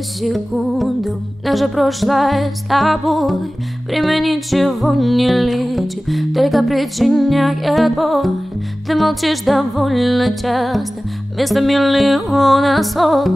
только секунду Даже прошлое с тобой. Время ничего не лечит. Только причиняет боль. Ты молчишь довольно часто. Вместо миллиона слов.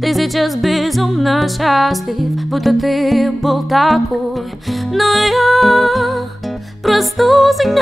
Ты сейчас безумно счастлив. Будто ты был такой. Но я проснусь и не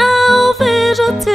увижу тебя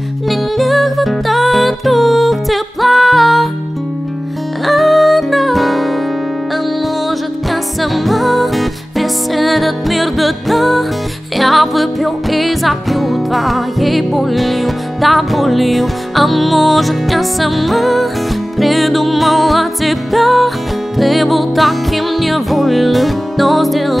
этот мир до дна Я выпью и запью твоей болью Да болью. А может я сама Придумала тебя? Ты был таким невольным Но сделал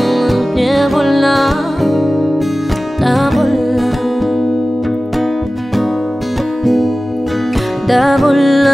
мне больно. Да больно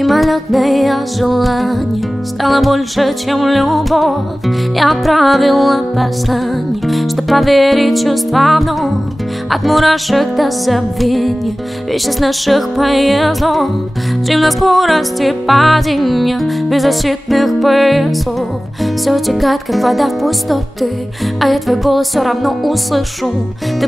Мимолетное желание Стало больше, чем любовь. Я отправила послание Что поверить чувствам вновь. От мурашек до забвения Вечность наших поездов. Джим на скорости падения Беззащитных поясов. Все утекает, как вода в пустоты А я твой голос все равно услышу. Ты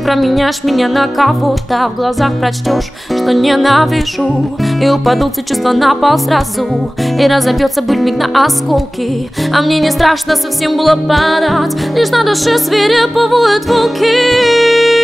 променяешь меня на кого-то В глазах прочтешь, что ненавижу. И упадут все чувства на пол сразу И разобьется быль миг на осколки А мне не страшно совсем было падать Лишь на душе свирепывают волки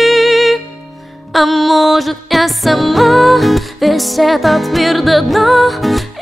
а может я сама весь этот мир до дна?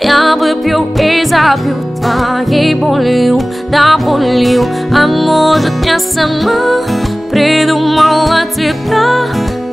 Я выпью и запью твоей болью, да болью. А может я сама придумала тебя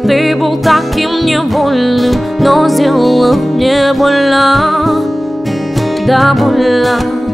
Ты был таким невольным, но сделал мне больно, да больно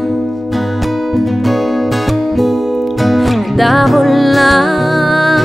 Да больно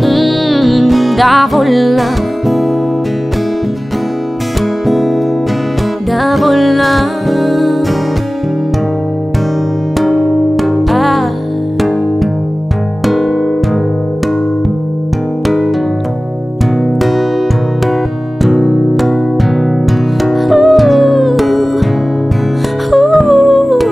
М, довольна Довольна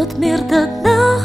этот мир до дна.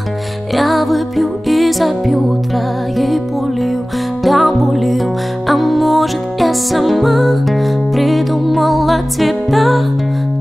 Я выпью и запью твоей болью, да болью А может я сама придумала тебя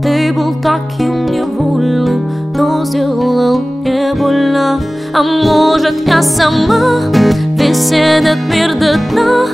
Ты был таким невольным, но сделал мне больно. А может я сама весь этот мир до дна.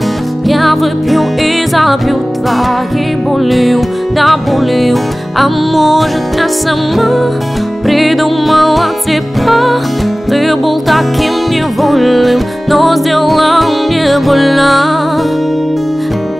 Я выпью и болью, да болью А может я сама придумала тебя Ты был таким невольным, но сделал мне больно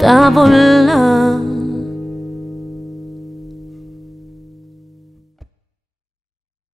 Да больно